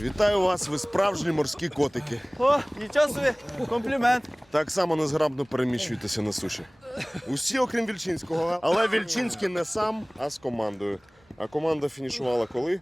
Вітаю вас, ви справжні морські котики. О, нічого собі, комплімент. Так само незграбно переміщуєтеся на суші. Усі, окрім Вільчинського, але Вільчинський не сам, а з командою. А команда фінішувала коли?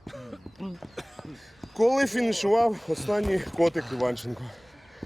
Коли фінішував останній котик Іванченко.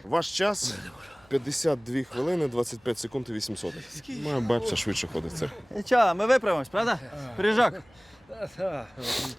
Ваш час 52 хвилини, 25 секунд і 8 сотих. Моя бабця швидше ходить. Це. Нічого, ми виправимось, правда? Пиріжок.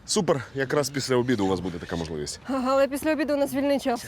Супер, якраз після обіду у вас буде така можливість. Але після обіду у нас вільний час.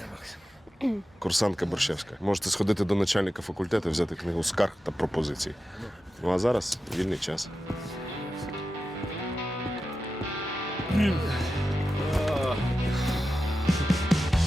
Курсантка Борщевська. Можете сходити до начальника факультету, взяти книгу скарг та пропозицій. Ну а зараз вільний час.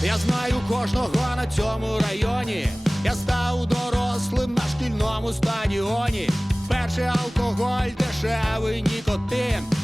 Я знаю кожного на цьому районі. Я став дорослим на шкільному стадіоні. Перший алкоголь, дешевий нікотин.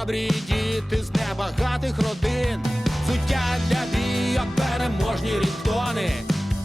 Добрі діти з небагатих родин. Суття для бійок, переможні рідтони.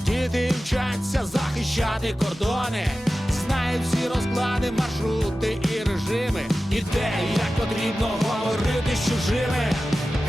Діти вчаться захищати кордони. Знають всі розклади, маршрути і режими. І де як потрібно говорити з чужими.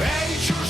Ей, чужий,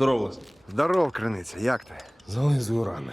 Здорово, Лес. Здоров, криниця, як ти? Зализую рани.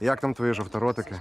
Як там твої жовторотики?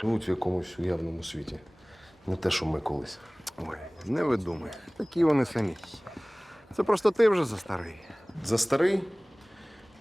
Живуть в якомусь уявному світі. Не те, що ми колись. Ой, не видумай. Такі вони самі. Це просто ти вже за старий. За старий.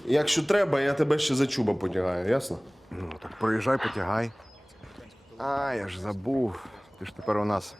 Якщо треба, я тебе ще за чуба потягаю, ясно? Ну, так проїжджай, потягай. А, я ж забув. Ти ж тепер у нас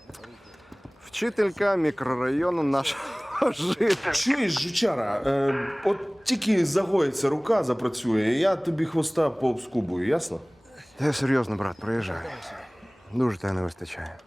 вчителька мікрорайону нашого жителя. Чуєш, жучара, е, от тільки загоїться рука, запрацює, я тобі хвоста пообскубую, ясно? Та я серйозно, брат, проїжджай. Дуже тебе не вистачає.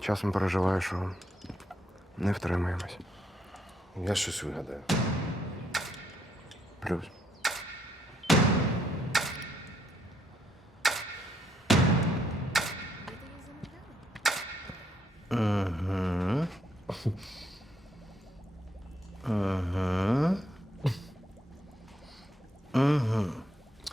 Часом переживаю, що не втримаємось. Я щось вигадаю. Плюс.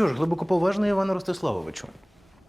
Що ж, глибокоповажний Іване Ростиславовичу,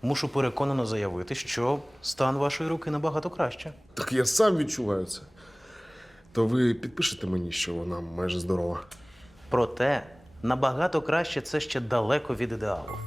мушу переконано заявити, що стан вашої руки набагато краще. Так я сам відчуваю це. То ви підпишете мені, що вона майже здорова. Проте набагато краще це ще далеко від ідеалу.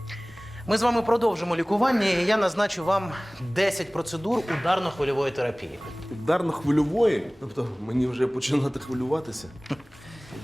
Ми з вами продовжимо лікування, і я назначу вам 10 процедур ударно-хвильової терапії. Ударно-хвильової? Тобто мені вже починати хвилюватися.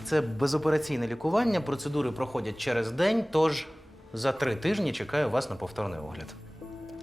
Це безопераційне лікування. Процедури проходять через день, тож за три тижні чекаю вас на повторний огляд.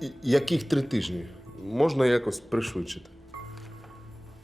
І яких три тижні? Можна якось пришвидшити.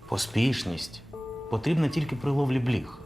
Поспішність потрібна тільки при ловлі бліг.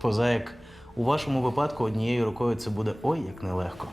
Поза як у вашому випадку однією рукою це буде ой як нелегко.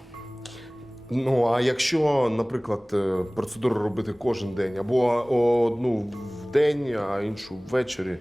Ну, а якщо, наприклад, е, процедуру робити кожен день, або одну в день, а іншу ввечері.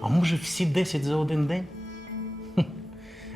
А може всі 10 за один день?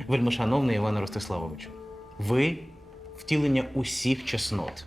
Вельмишановний Іване Ростиславовичу, ви втілення усіх чеснот.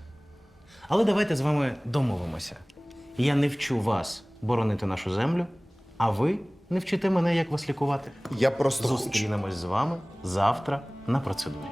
Але давайте з вами домовимося. Я не вчу вас боронити нашу землю, а ви не вчите мене, як вас лікувати. Я просто хочу. Зустрінемось з вами завтра на процедурі.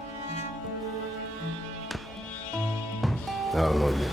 Гарного дня.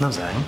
Навзаєм.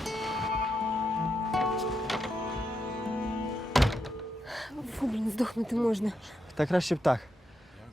Фу, блін, здохнути можна. Та краще б так,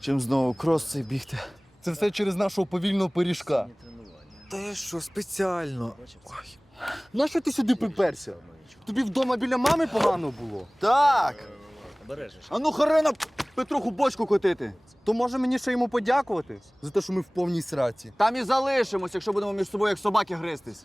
чим знову крос цей бігти. Це все через нашого повільного пиріжка. Та я що, спеціально. Нащо ти сюди приперся? Тобі вдома біля мами погано було? Так! А ну Харина Петруху бочку котити. То може мені ще йому подякувати за те, що ми в повній сраці. Там і залишимось, якщо будемо між собою як собаки гристись.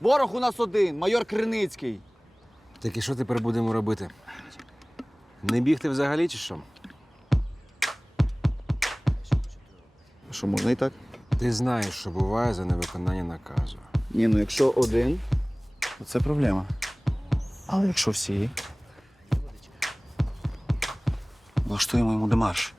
Ворог у нас один, майор Криницький. Так і що тепер будемо робити? Не бігти взагалі чи що? Що можна і так? Ти знаєш, що буває за невиконання наказу. Ні, ну якщо один, то це проблема. Але якщо всі. Влаштуємо йому демарш.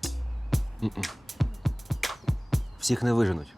Всіх не виженуть.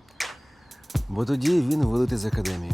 Бо тоді він вилетить з академії.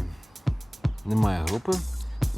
Немає групи,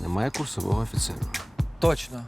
немає курсового офіцера. Точно.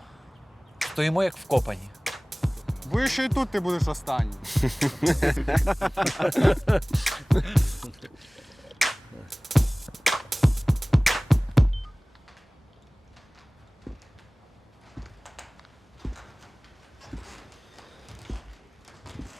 Стоїмо як вкопані. Ви ще й тут ти будеш останній.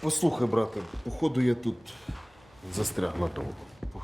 Послухай, брате, походу я тут застряг надовго.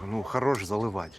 Ну хорош заливати.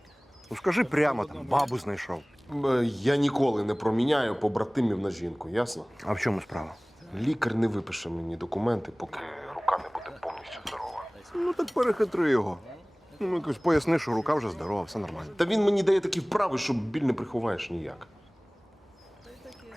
Ну скажи прямо там, бабу знайшов. Е, Я ніколи не проміняю побратимів на жінку, ясно? А в чому справа? Лікар не випише мені документи, поки рука не буде повністю здорова. Ну так перехитри його. Ну, якось поясни, що рука вже здорова, все нормально. Та він мені дає такі вправи, що біль не приховаєш ніяк.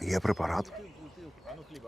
Є препарат.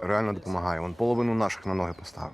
Реально допомагає. Вон половину наших на ноги поставив.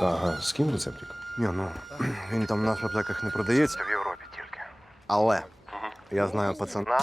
Ага, з ким рецептик? Ні, ну він там в нас в аптеках не продається в Європі тільки. Але я знаю пацана,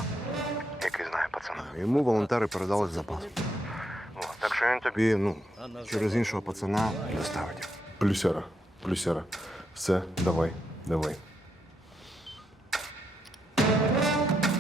пацана. Йому волонтери передали з запасу. Ну, так що він тобі, ну, через іншого пацана доставить. Плюсера, плюсера. Все, давай, давай.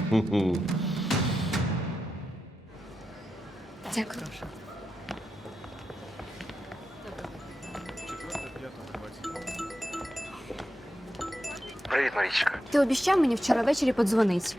Хм-хм. Дякую. Привіт, Марічка. Ти обіцяв мені вчора ввечері подзвонити.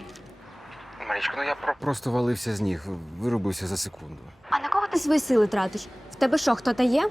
Марічка, ну я про. Просто валився з ніг, вирубився за секунду. А на кого ти свої сили тратиш? В тебе що, хто-то є?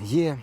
Є.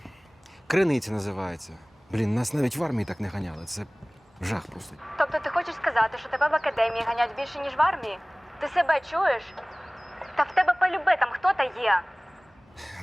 Криниця називається. Блін, нас навіть в армії так не ганяли. Це жах просто. Тобто ти хочеш сказати, що тебе в академії ганять більше, ніж в армії? Ти себе чуєш? Та в тебе полюбе там хто-то є.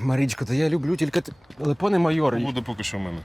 Марічко, та я люблю тільки. ти- Але пане майор. Буде поки що в мене.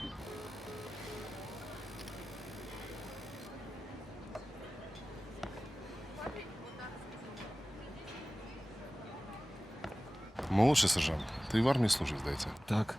Молодший сержант, ти в армії служив, здається. Так.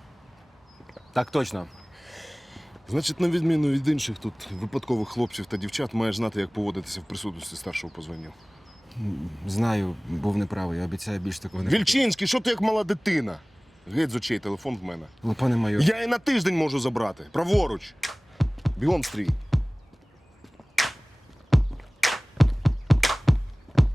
Так точно. Значить, на відміну від інших тут випадкових хлопців та дівчат, маєш знати, як поводитися в присутності старшого по званню. Знаю, був неправий, обіцяю більш такого не. Вільчинський, що ти як мала дитина? Геть з очей, телефон в мене. Але пане майор. Я і на тиждень можу забрати. Праворуч. Бігом стрій.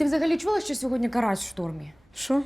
Ти взагалі чула, що сьогодні карась в штормі? Що?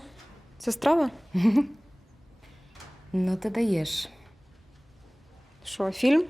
Це страва? Ну, ти даєш. Що, фільм?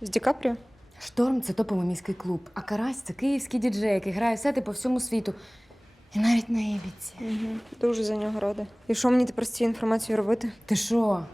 З Ді Капріо? Шторм це топовий міський клуб, а карась це київський діджей, який грає сети по всьому світу. І навіть на Ібіці. Угу. Дуже за нього рада. І що мені тепер з цією інформацією робити? Ти що?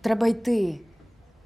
Треба йти.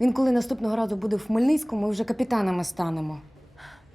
Він коли наступного разу буде в Хмельницькому, ми вже капітанами станемо.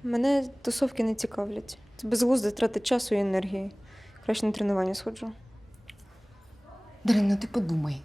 Мене тусовки не цікавлять. Це безглузда трата часу і енергії. Краще на тренування сходжу. Дарин, ну ти подумай.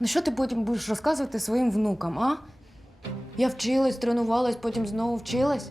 Ну що ти потім будеш розказувати своїм внукам, а? Я вчилась, тренувалась, потім знову вчилась.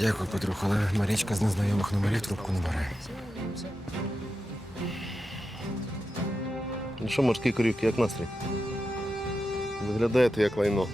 Дякую, Петрух, але Марічка з незнайомих номерів трубку не бере. Ну що, морські корівки, як настрій? Виглядаєте як лайно.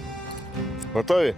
Готові?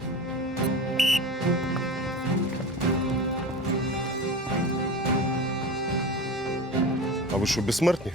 А ви що, безсмертні?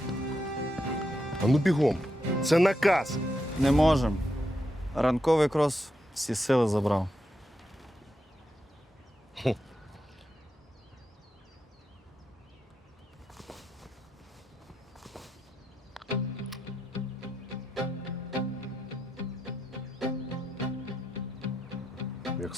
А ну бігом. Це наказ. Не можем. Ранковий крос всі сили забрав.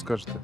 Скажете.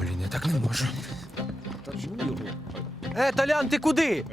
Блін, я так не можу. Е, Толян, ти куди?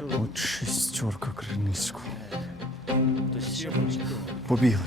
От шестерка Криницьку. Побігли.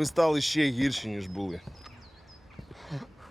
Ви стали ще гірші, ніж були.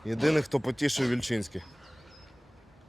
Єдиний, хто потішив Вільчинський.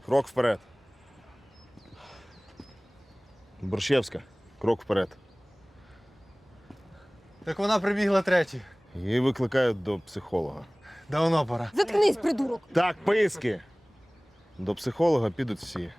Крок вперед. Борщевська. Крок вперед. Так вона прибігла третій. Її викликають до психолога. Давно пора. Заткнись, придурок! Так, писки! До психолога підуть всі.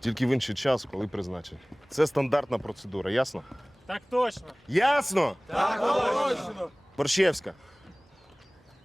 Тільки в інший час, коли призначать. Це стандартна процедура, ясно? Так точно. Ясно? Так, точно! Борщевська.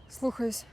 Слухаюсь.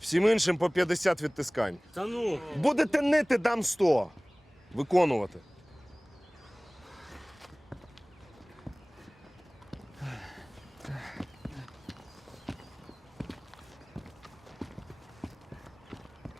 Всім іншим по 50 відтискань. Та ну. Будете нити, дам 100. Виконувати.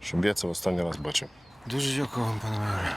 Щоб я це в останній раз бачив. Дуже дякую вам, пане майоре.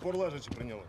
Упор лежачи прийняли.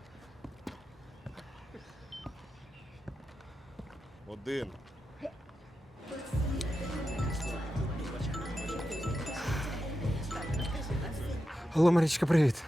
Один. Алло, Марічка, привіт.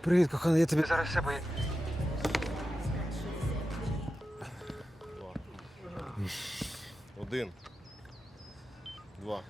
Привіт, кохана, я тобі зараз все поїду. Один. Два.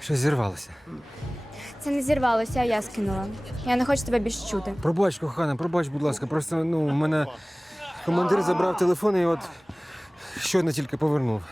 Щось зірвалося. Це не зірвалося, а я скинула. Я не хочу тебе більше чути. Пробач, кохана, пробач, будь ласка. Просто ну, в мене командир забрав телефон і от щойно тільки повернув.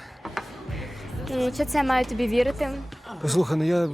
І що це маю тобі вірити? Послухай, ну я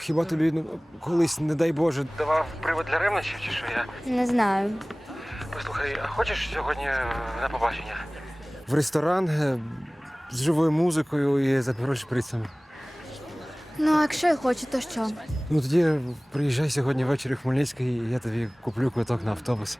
хіба тобі ну, колись, не дай Боже, давав привод для ревнощів чи що я? Не знаю. Послухай, а хочеш сьогодні на побачення? В ресторан е, з живою музикою і за шприцем. Ну, а якщо я хочу, то що? Ну тоді приїжджай сьогодні ввечері в Хмельницький, і я тобі куплю квиток на автобус.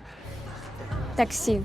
Таксі.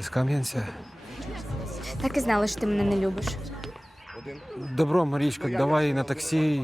Із Кам'янця. Так і знала, що ти мене не любиш. Добро, Марічка, давай на таксі.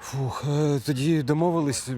Фух, е, тоді домовились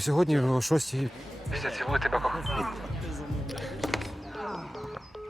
сьогодні о шостій. Після цілую тебе кохаю.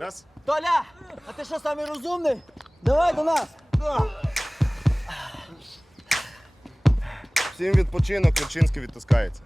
Раз. Толя! А ти що самий розумний? Давай до нас! Всім відпочинок, Вірчинський відтискається.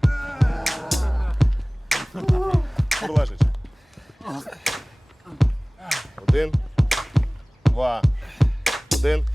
Упор. Один. Два. Один.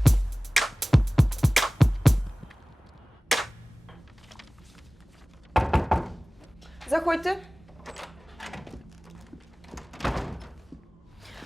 Заходьте.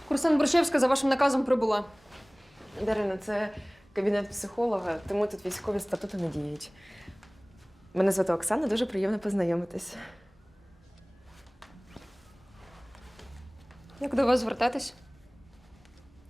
Курсант Борщевська за вашим наказом прибула. Дарина, це кабінет психолога, тому тут військові статути не діють. Мене звати Оксана, дуже приємно познайомитись. Як до вас звертатись?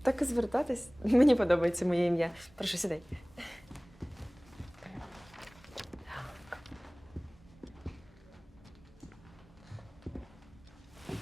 Так і звертатись. Мені подобається моє ім'я. Прошу, сідай.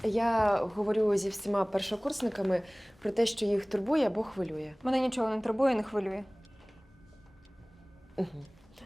Я говорю зі всіма першокурсниками про те, що їх турбує або хвилює. Мене нічого не турбує, не хвилює. Угу.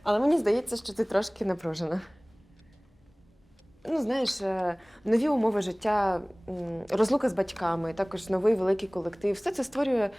Але мені здається, що ти трошки напружена. Ну, знаєш, е, нові умови життя, м, розлука з батьками, також новий великий колектив. Все це створює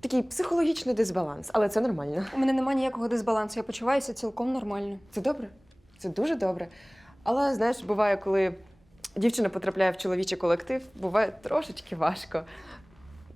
такий психологічний дисбаланс, але це нормально. У мене немає ніякого дисбалансу, я почуваюся цілком нормально. Це добре, це дуже добре. Але знаєш, буває, коли дівчина потрапляє в чоловічий колектив, буває трошечки важко.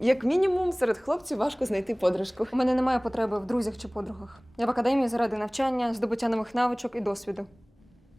Як мінімум, серед хлопців важко знайти подружку. У мене немає потреби в друзях чи подругах. Я в академії заради навчання, здобуття нових навичок і досвіду.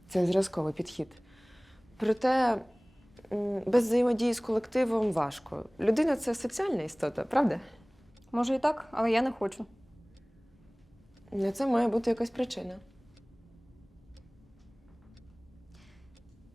Це зразковий підхід. Проте м, без взаємодії з колективом важко. Людина це соціальна істота, правда? Може і так, але я не хочу. На це має бути якась причина.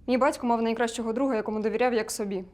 Мій батько мав найкращого друга, якому довіряв як собі.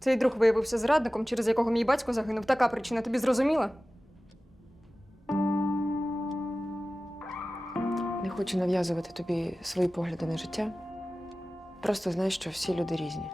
Цей друг виявився зрадником, через якого мій батько загинув. Така причина тобі зрозуміла? Не хочу нав'язувати тобі свої погляди на життя. Просто знай, що всі люди різні.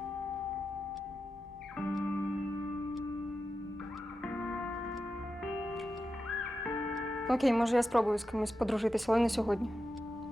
Окей, може, я спробую з кимось подружитися, але не сьогодні.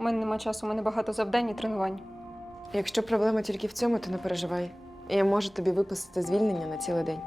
У мене нема часу, у мене багато завдань і тренувань. Якщо проблема тільки в цьому, то не переживай. Я можу тобі виписати звільнення на цілий день.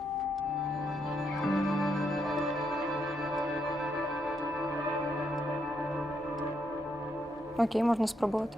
Окей, можна спробувати.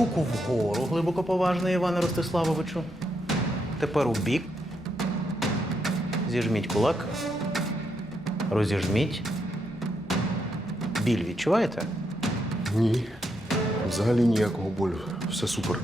Руку вгору, глибоко поважно, Іване Ростиславовичу. Тепер у бік. Зіжміть кулак. Розіжміть. Біль відчуваєте? Ні. Взагалі ніякого болю. Все супер.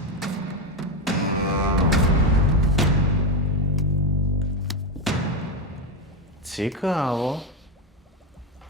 Цікаво.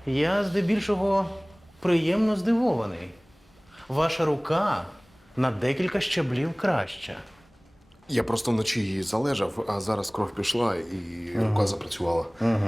Я здебільшого приємно здивований. Ваша рука на декілька щаблів краща. Я просто вночі її залежав, а зараз кров пішла і рука запрацювала.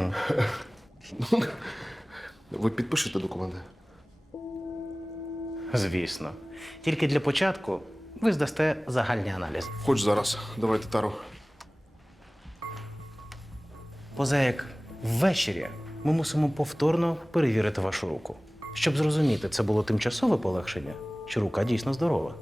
Ви підпишете документи? Звісно. Тільки для початку ви здасте загальний аналіз. Хоч зараз. Давайте тару. Поза як ввечері ми мусимо повторно перевірити вашу руку, щоб зрозуміти, це було тимчасове полегшення, чи рука дійсно здорова.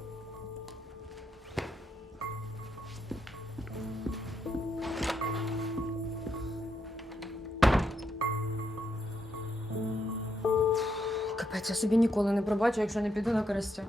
Собі ніколи не пробачу, якщо не піду на користя.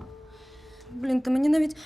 Блін, та мені навіть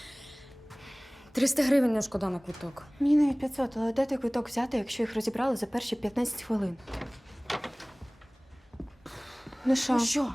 300 гривень не шкода на квиток. Мені навіть 500, але де той квиток взяти, якщо їх розібрали за перші 15 хвилин? Ну що? Ну що?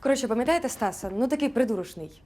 Коротше, пам'ятаєте Стаса? Ну такий придурочний.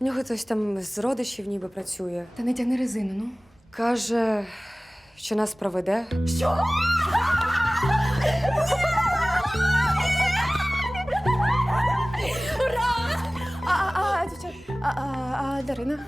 В нього хтось там з родичів ніби працює. Та не тягни резину, ну. Каже, що нас проведе. А, а, а, а Дарина?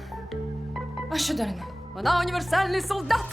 А що Дарина? Вона універсальний солдат.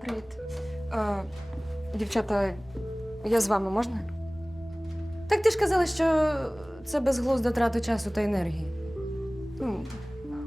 Привіт. А, дівчата, я з вами можна? Так ти ж казала, що це безглузда трата часу та енергії. Ну,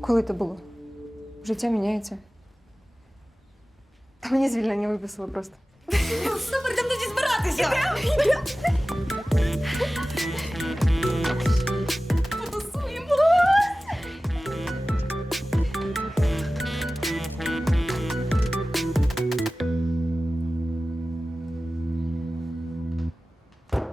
коли то було? Життя міняється. Та мені звільнення виписали просто. Супер, там тоді збиратися!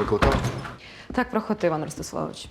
Викликав? Так, проходьте, Іван Ростиславович.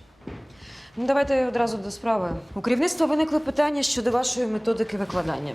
Ну, давайте одразу до справи. У керівництва виникли питання щодо вашої методики викладання.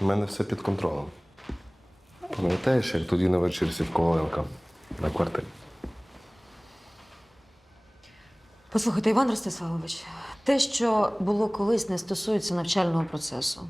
У мене все під контролем. Пам'ятаєш, як тоді на вечірці в Коваленка на квартирі? Послухайте, Іван Ростиславович, те, що було колись, не стосується навчального процесу.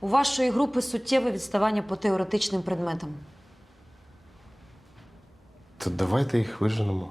У вашої групи суттєве відставання по теоретичним предметам. То давайте їх виженемо.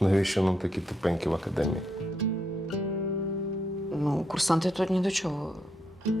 Навіщо нам такі тупенькі в академії? Ну, курсанти тут ні до чого.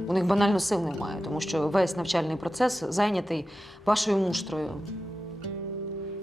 У них банально сил немає, тому що весь навчальний процес зайнятий вашою муштрою.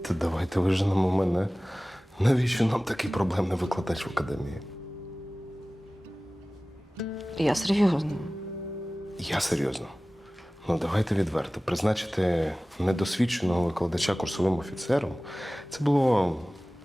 Та давайте виженемо мене. Навіщо нам такий проблемний викладач в академії? Я серйозно. Я серйозно. Ну, давайте відверто. Призначити недосвідченого викладача курсовим офіцером це було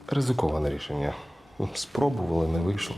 ризиковане рішення. Спробували, не вийшло.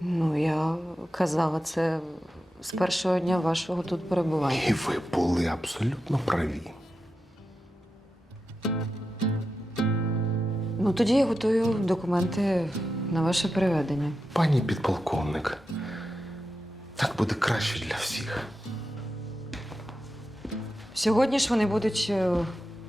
Ну, я казала це з першого дня вашого тут перебування. І ви були абсолютно праві. Ну тоді я готую документи на ваше переведення. Пані підполковник, так буде краще для всіх. Сьогодні ж вони будуть е,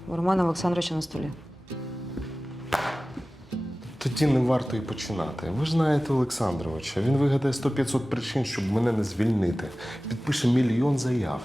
у Романа Олександровича на столі. Тоді не варто і починати. Ви ж знаєте Олександровича. Він вигадає 100-500 причин, щоб мене не звільнити. Підпише мільйон заяв.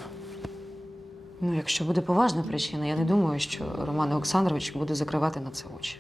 Ну, якщо буде поважна причина, я не думаю, що Роман Олександрович буде закривати на це очі.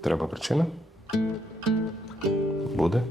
Треба причина? Буде.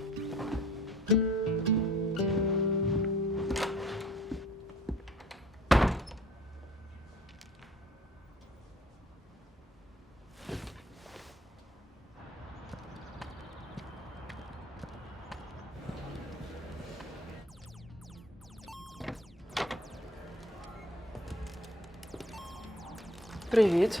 Привіт.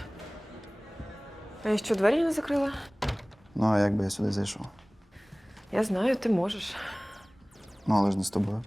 А я що, двері не закрила? Ну, а як би я сюди зайшов? Я знаю, ти можеш. Ну, але ж не з тобою.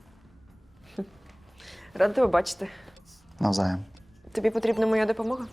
Рада тебе бачити. Навзаєм. Тобі потрібна моя допомога?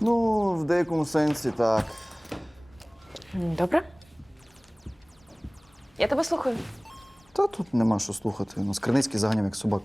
Ну, в деякому сенсі так. Добре. Я тебе слухаю. Та тут нема що слухати. Ну, Скриницький заганяв як собак.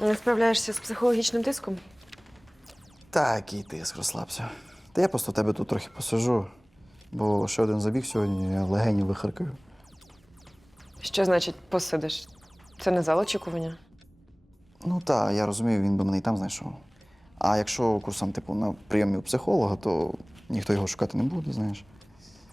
Не справляєшся з психологічним тиском? Так, і тиск, розслабся. Та я просто тебе тут трохи посижу, бо ще один забіг сьогодні, я легені вихаркаю. Що значить посидиш? Це не зал очікування. Ну так, я розумію, він би мене і там знайшов. А якщо курсант, типу, на прийомі у психолога, то ніхто його шукати не буде, знаєш.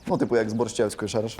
Ну, типу, як з Борщевської шариш.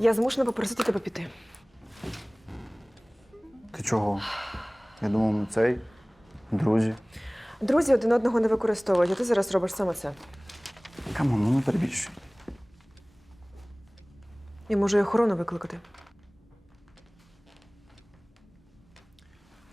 Я змушена попросити тебе піти. Ти чого? Я думав, ми цей, друзі. Друзі один одного не використовують, а ти зараз робиш саме це. Камон, ну не перебільшуй. І можу і охорону викликати.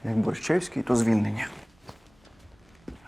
Як Борщевський, то звільнення.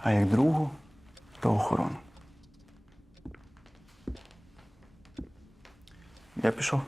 А як другу, то охорону. Я пішов.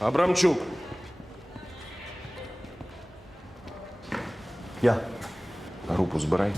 Абрамчук. Я. Групу збирай.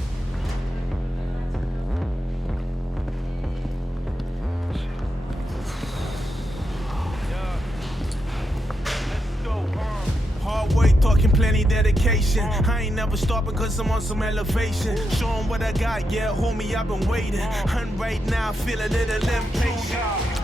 Hard work, talking plenty dedication. I ain't never stopping cause I'm on some elevation. Show 'em what I got, yeah, homie, I've been waiting. And right now, feel a little impatient.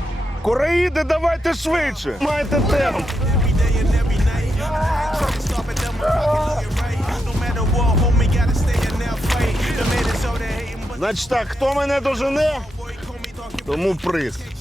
Кореїди, давайте швидше! Майте темп! Значить так, хто мене дожене, тому to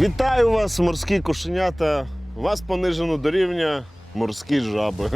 Вітаю вас, морські кошенята. Вас понижено до рівня морські жаби.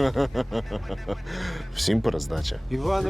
Всім перездача. Іван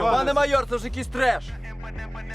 Пане майор, це ж якийсь треш.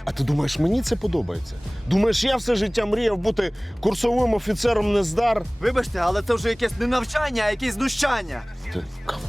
А ти думаєш, мені це подобається? Думаєш, я все життя мріяв бути курсовим офіцером Нездар? Вибачте, але це вже якесь не навчання, а якесь знущання. Ти-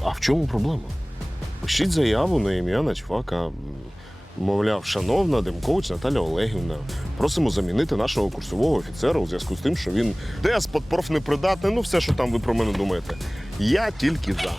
А в чому проблема? Пишіть заяву на ім'я Начфака. Мовляв, шановна Демкович Наталя Олегівна, просимо замінити нашого курсового офіцера у зв'язку з тим, що він деспот, профнепридатний, ну все, що там ви про мене думаєте. Я тільки за.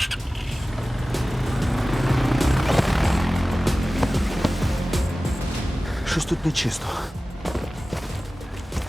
Щось тут нечисто.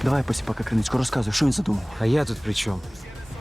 Давай, посіпака Криницько, розказуй, що він задумав. А я тут при чому?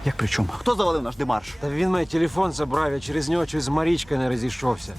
Як при чому? Хто завалив наш демарш? Та він мій телефон забрав, я через нього через Марічка не розійшовся.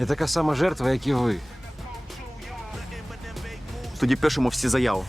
Я така сама жертва, як і ви. Тоді пишемо всі заяву.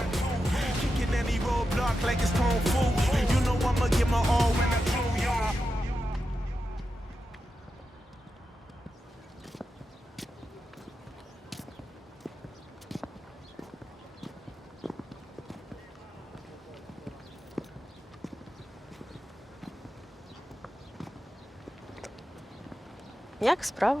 Як справа?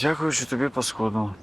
Дякуючи тобі, паскуду.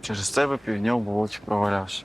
Через тебе півдня в болоті провалявся.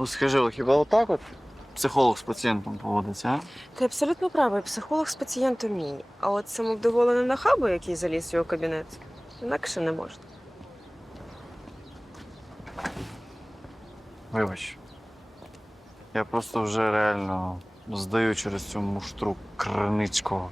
Ну скажи, а хіба отак от психолог з пацієнтом поводиться, а? Ти абсолютно правий, психолог з пацієнтом міні. А от самовдоволений нахабу, який заліз в його кабінет, інакше не можна. Вибач. Я просто вже реально здаю через цю муштру Криницького.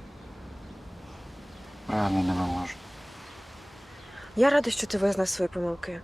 Реально не можу. Я рада, що ти визнав свої помилки.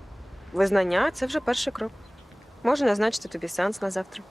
Визнання це вже перший крок. Можу назначити тобі сеанс на завтра.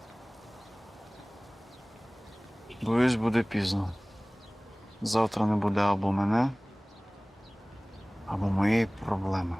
Боюсь, буде пізно. Завтра не буде або мене, або моєї проблеми.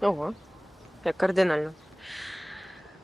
Ого, як кардинально.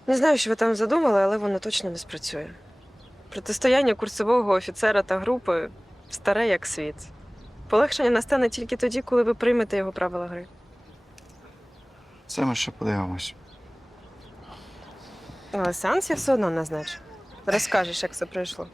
Не знаю, що ви там задумали, але воно точно не спрацює. Протистояння курсового офіцера та групи старе як світ. Полегшення настане тільки тоді, коли ви приймете його правила гри. Це ми ще подивимось. Але сеанс я все одно назначу. Розкажеш, як це пройшло.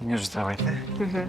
Ніж давайте. Угу.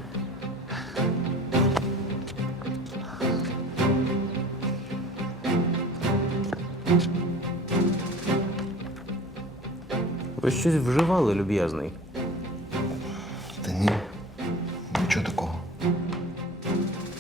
Ви щось вживали, люб'язний.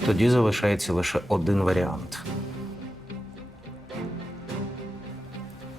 Тоді залишається лише один варіант.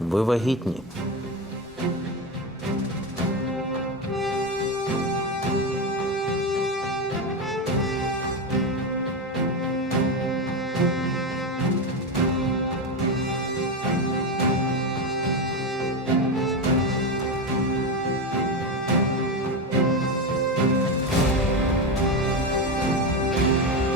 Ви вагітні.